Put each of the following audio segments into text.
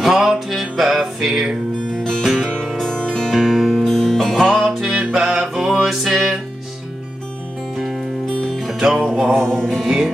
I'm haunted by fear. I'm haunted by voices I don't want to hear.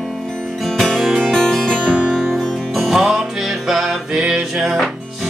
I'm haunted by visions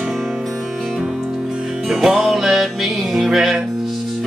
That won't let me rest.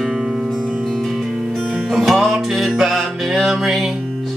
I'm haunted by memories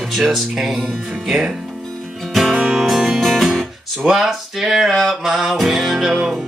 I just can't forget So I stare out my window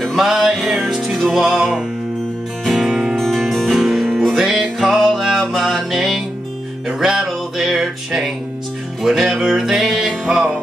And my ears to the wall Well they call out my name And rattle their chains Whenever they call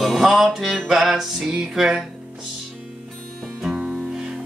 I'm haunted by secrets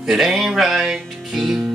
it ain't right to keep.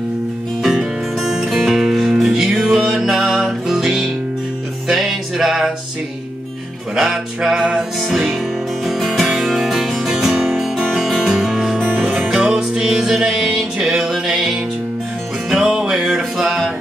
That I see when I try to sleep. Well, a ghost is an angel, an angel with nowhere to fly.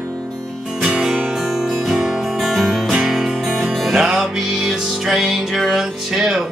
And I'll be a stranger until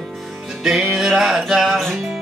the day that I die.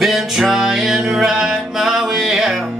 Been trying to write my way out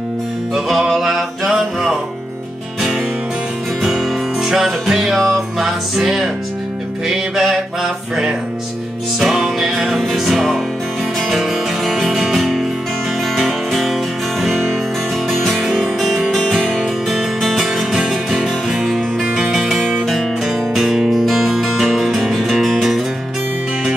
of all I've Trying to pay off my sins and pay back my friends,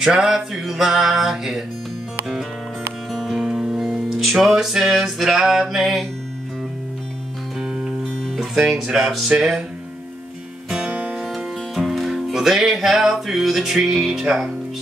drive through my head. The choices that I've made, the things that I've said, well, they howl through the treetops,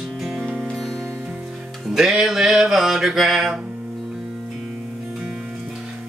and they live underground.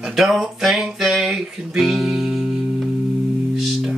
I don't think they can be stopped.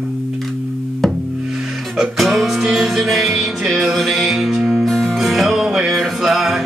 A ghost is an angel, an angel nowhere to fly.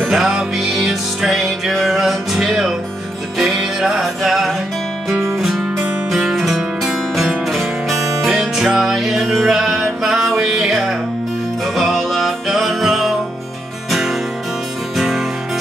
And I'll be a stranger until the day that I die. Been trying to write my way out of all I've done wrong.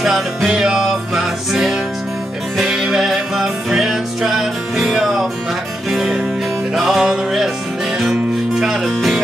Trying to pay off my sins and pay back my friends. Trying to pay off my kid and all the rest to pay